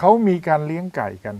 เขามีการเลี้ยงไก่กัน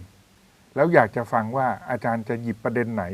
แล้วอยากจะฟังว่าอาจารย์จะหยิบประเด็นไหน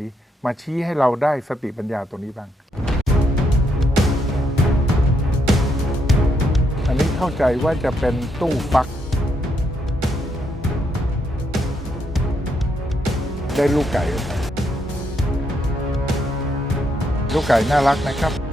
มาชี้ให้เราได้สติปัญญาตัวนี้บ้าง อันนี้เข้าใจว่าจะเป็นตู้ฟัก ได้ลูกไก่ ลูกไก่น่ารักนะครับ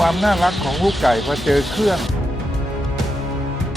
ความน่ารักของลูกไก่พอเจอเครื่อง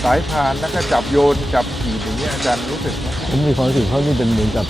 สายพานแล้วก็จับโยนจับขี่อย่างนี้ยอาจารย์รู้สึกไหมผมมีความรู้สึกเขานี่เป็นเหมือนกับ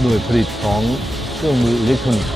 หน่วยผลิตของเครื่องมืออิเล็กทรอนิกส์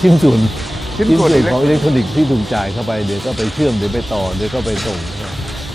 ชิ้นส่วนชิ้นชิ้นส่วนส่วนอิเล็กของอิเล็กทรอนิกส์ที่ถูกจ่ายเข้าไปเดี๋ยวก็ไปเชื่อมเดี๋ยวไปต่อเดี๋ยวก็ไปส่ง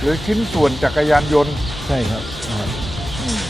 หรือชิ้นส่วนจักรยานยนต์ใช่ครับอ่า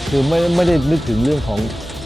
คือไม่ไม่ได้นึกถึงเรื่องของ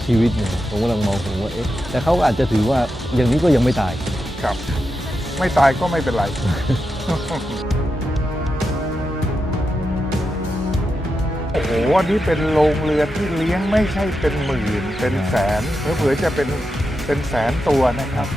ชีวิตเนี่ยผมกำลังมองผมว่าเอ๊ะแต่เขาก็อาจจะถือว่าอย่างนี้ก็ยังไม่ตายครับ ไม่ตายก็ไม่เป็นไร โอ้โห อันนี้เป็นโรงเรือนที่เลี้ยงไม่ใช่เป็นหมื่น เป็นแสนเผื่อๆจะเป็นเป็นแสนตัวนะครับ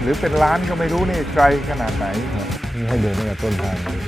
หรือเป็นล้านก็ไม่รู้นี่ไกลขนาดไหน นี่ให้เดินตั้งแต่ต้นทางเลย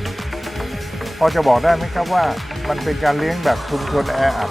พอจะบอกได้ไหมครับว่ามันเป็นการเลี้ยงแบบชุมชนแออัด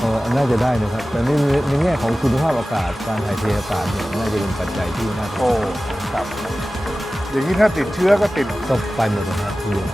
เออน่าจะได้นะครับ แต่ในในแง่ของคุณภาพอากาศ การถ่ายเทอากาศเนี่ยน่าจะเป็นปัจจัยที่น่าสนใจโอ้ครับ อย่างนี้ถ้าติดเชื้อก็ติดก็ไปหมดนะครับทีเดียว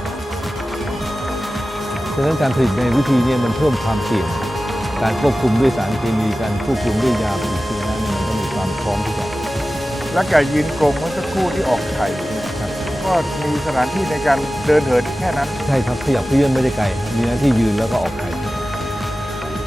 ฉะนั้นการผลิตในวิธีเนี้มันเพิ่มความเสี่ยง การควบคุมด้วยสารเคมีการควบคุมด้วยยาปฏิชีวนะเนี่ยมันต้องมีความพร้อมที่จะและไก่ยีนกรงเมื่อสักครู่ที่ออกไข่เนี่ยครับก็มีสถานที่ในการเดินเหินแค่นั้น ใช่ครับขยับเพื่อนไม่ได้ไกลครับมีหน้าที่ยืนแล้วก็ออกไข่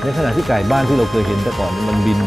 ในขณะที่ไก่บ้านที่เราเคยเห็นแต่ก่อนเนี่ยมันบิน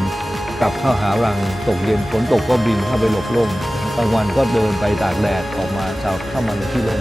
กลับเข้าหารังตกเย็นฝนตกก็บินเข้าไปหลบร่ม กลางวันก็เดินไปตากแดดออกมาเช้าเข้ามาในที่ร่ม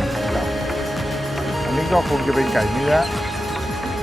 อันนี้ก็คงจะเป็นไก่เนื้อ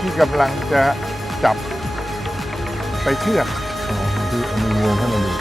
ที่กำลังจะจับไปเชือดอ๋อที่เอามืองวงเข้ามาดู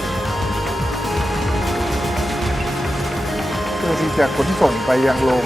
เพื่อที่จะขนส่งไปยังโรง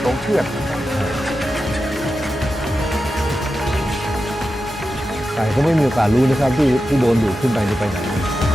โรงเชือดไก่ก็ไม่มีโอกาสรู้นะครับที่ที่โดนดูดขึ้นไปจะไปไหนนี่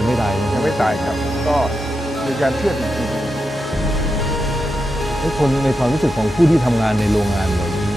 ยังไม่ยังไม่ได้นะคยัรับงไม่ตายครับ ก็มีการเชือดจริงทุกคนในความรู้สึกของผู้ที่ทำงานในโรงงานแบบนี้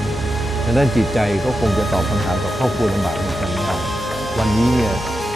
ทางด้านจิตใจก็คงจะตอบคำถามกับครอบครัวลำบากเหมือนกันว่าวันนี้เนี่ย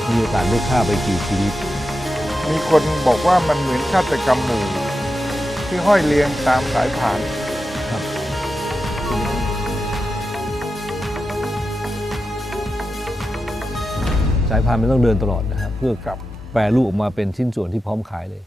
มีโอกาสได้ฆ่าไปกี่ชีวิต ๆ มีคนบอกว่ามันเหมือนฆาตกรรมหมู่ที่ห้อยเรียงตามสายผ่าน สายพานมันต้องเดินตลอดนะครับ เพื่อครับแปรรูปออกมาเป็นชิ้นส่วนที่พร้อมขายเลย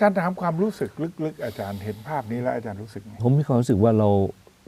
การถามความรู้สึกลึกๆ อาจารย์เห็นภาพนี้แล้วอาจารย์รู้สึกไงผมมีความรู้สึกว่าเรา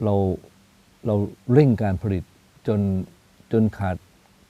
เราเราเร่งการผลิตจนจนขาด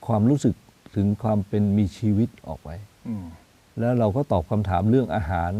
ความรู้สึกถึงความเป็นมีชีวิตออกไป อืมแล้วเราก็ตอบคำถามเรื่องอาหาร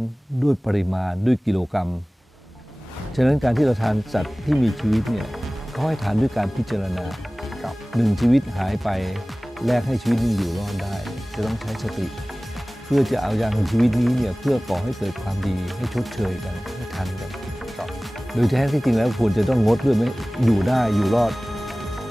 ด้วยปริมาณด้วยกิโลกรัม ฉะนั้นการที่เราทานสัตว์ที่มีชีวิตเนี่ยก็ให้ทานด้วยการพิจารณาครับ หนึ่งชีวิตหายไปแลกให้ชีวิตนี้อยู่รอดได้ จะต้องใช้สติเพื่อจะเอาอย่างของชีวิตนี้เนี่ยเพื่อก่อให้เกิดความดีให้ชดเชยกันให้ทันกันครับโดยแท้ที่จริงแล้วควรจะต้องงดด้วยไม่อยู่ได้อยู่รอด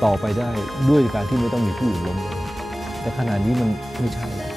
ต่อไปได้ด้วยการที่ไม่ต้องมีผู้อื่นล้มเลยแต่ขณะนี้มันไม่ใช่แล้ว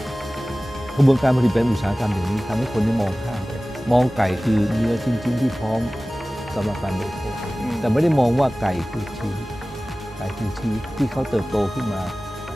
กระบวนการผลิตเป็นอุตสาหกรรมอย่างนี้ทำให้คนที่มองข้ามไปมองไก่คือเนื้อชิ้นๆที่พร้อมสำหรับการบริโภคอืมแต่ไม่ได้มองว่าไก่คือชีวิตไก่คือชีวิตที่เขาเติบโตขึ้นมา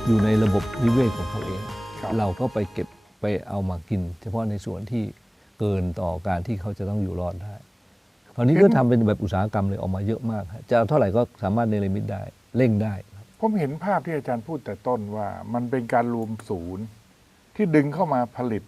อยู่ในระบบนิเวศของเขาเองครับเราก็ไปเก็บ ไปเอามากิน เฉพาะในส่วนที่เกินต่อการที่เขาจะต้องอยู่รอดได้คราวนี้ก็ทำเป็นแบบอุตสาหกรรมเลยออกมาเยอะมากฮะจะเอาเท่าไหร่ก็สามารถเนรมิตได้เร่งได้ครับผมเห็นภาพที่อาจารย์พูดแต่ต้นว่า มันเป็นการรวมศูนย์ ที่ดึงเข้ามาผลิต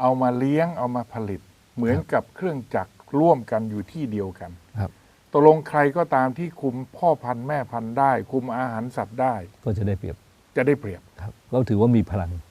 เอามาเลี้ยงเอามาผลิต เหมือนกับเครื่องจักรร่วมกันอยู่ที่เดียวกันครับตกลงใครก็ตามที่คุมพ่อพันธุ์แม่พันธุ์ได้ คุมอาหารสัตว์ได้ ก็จะได้เปรียบจะได้เปรียบครับก็ถือว่ามีพลังอืม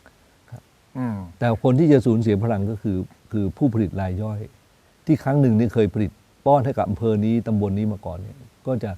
แต่คนที่จะสูญเสียพลังก็คือคือผู้ผลิตรายย่อย ที่ครั้งหนึ่งนี่เคยผลิตป้อนให้กับอำเภอนี้ตำบลนี้มาก่อนเนี่ยก็จะ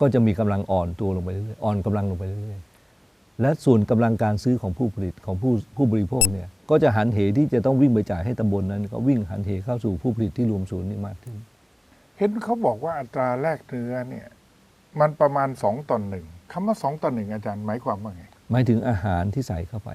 ก็จะมีกำลังอ่อนตัวลงไปเรื่อยๆอ่อนกำลังลงไปเรื่อยๆและส่วนกำลังการซื้อของผู้ผลิตของผู้ผู้บริโภคเนี่ยก็จะหันเหที่จะต้องวิ่งไปจ่ายให้ตำบลนั้น ก็วิ่งหันเหเข้าสู่ผู้ผลิตที่รวมศูนย์นี่มากขึ้น เห็นเขาบอกว่าอัตราแลกเนื้อเนี่ยมันประมาณสองต่อหนึ่งคำว่าสองต่อหนึ่งอาจารย์หมายความว่าไงหมายถึงอาหารที่ใส่เข้าไป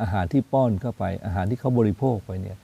อาหารที่ป้อนเข้าไป อาหารที่เขาบริโภคไปเนี่ย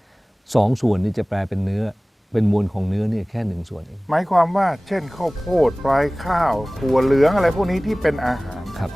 สองส่วนนี้จะแปลเป็นเนื้อเป็นมวลของเนื้อเนี่ยแค่หนึ่งส่วนเองหมายความว่าเช่นข้าวโพดปลายข้าวถั่วเหลืองอะไรพวกนี้ที่เป็นอาหารครับ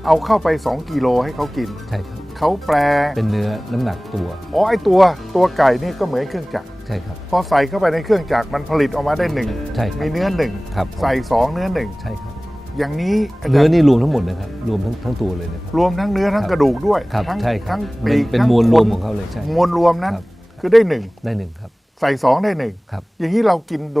เอาเข้าไป 2 กิโลให้เขากิน ใช่ครับ เขาแปลเป็นเนื้อน้ำหนักตัว อ๋อไอตัวตัวไก่นี่ก็เหมือนเครื่องจักรใช่ครับ พอใส่เข้าไปในเครื่องจักรมันผลิตออกมาได้หนึ่งใช่ครัมีบเนื้อหนึ่งครับผม ใส่สองเนื้อหนึ่ง ใช่ครับ อย่างนี้าจารย์เนื้อนี่รวมทั้งหมดนะครับรวมทั้งทั้งตัวเลยนะครับรวมทั้งเนื้อทั้งครับกระดูกด้วยครับทั้งใช่ครับทั้งเป็ปีนกเป็นทั้มวลรวมขของเขาเลยใช่มวลรวมนั้นครับคือได้หนึ่งได้หนึ่งครับ ใส่สองได้หนึ่งครับอย่างนี้เรากินโด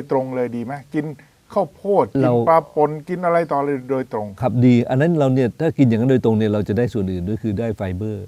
ยตรงเลยดีไหมกินข้าวโพดกินเราปลาปนกินอะไรต่ออะไรโดยตรง ครับดี อันนั้นเราเนี่ยถ้ากินอย่างนั้นโดยตรงเนี่ยเราจะได้ส่วนอื่นด้วยคือได้ไฟเบอร์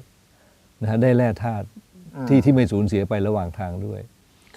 นะฮะได้แร่ธาตุอืมที่ที่ไม่สูญเสียไประหว่างทางด้วย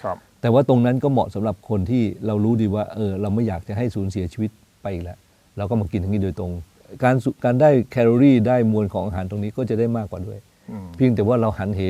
ครับ แต่ว่าตรงนั้นก็เหมาะสำหรับคนที่เรารู้ดีว่าเออเราไม่อยากจะให้สูญเสียชีวิตไปอีกแล้ว เราก็มากินทั้งนี้โดยตรง การสุการได้แคลอรี่ได้มวลของอาหารตรงนี้ก็จะได้มากกว่าด้วยอืมเพียงแต่ว่าเราหันเห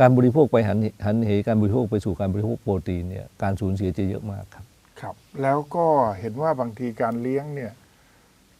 การบริโภคไปหันหันเหการบริโภคไปสู่การบริโภคโปรตีนเนี่ยการสูญเสียจะเยอะมากครับครับ แล้วก็เห็นว่าบางทีการเลี้ยงเนี่ย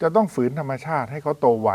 จะต้องฝืนธรรมชาติให้เขาโตไว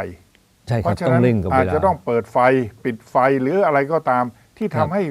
ใช่เพครับราะฉะต้อนั้งนเร่งกับอาเวจลาจะต้องเปิดไฟปิดไฟหรืออะไรก็ตามที่ทำครับให้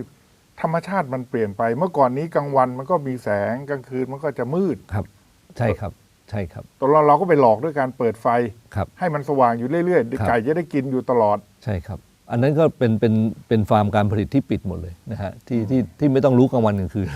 ธรรมชาติมันเปลี่ยนไป เมื่อก่อนนี้กลางวันมันก็มีแสงกลางคืนมันก็จะมืดครับ ใช่ครับ ใช่ครับ ตอนเราเราก็ไปหลอกด้วยการเปิดไฟ ครับให้มันสว่างอยู่เรื่อยครับ ๆไก่จะได้กินอยู่ตลอด ใช่ครับ อันนั้นก็เป็นเป็นเป็นฟาร์มการผลิตที่ปิดหมดเลยนะฮะที่ที่ที่ไม่ต้องรู้กลางวันกลางคืน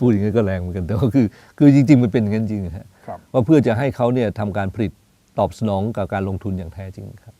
พูดอย่างนี้ก็แรงเหมือนกันแต่ว่าคือคือจริง ๆ มันเป็นอย่างนั้นจริงๆฮะครับ ว่าเพื่อจะให้เขาเนี่ยทำการผลิตตอบสนองกับการลงทุนอย่างแท้จริงครับ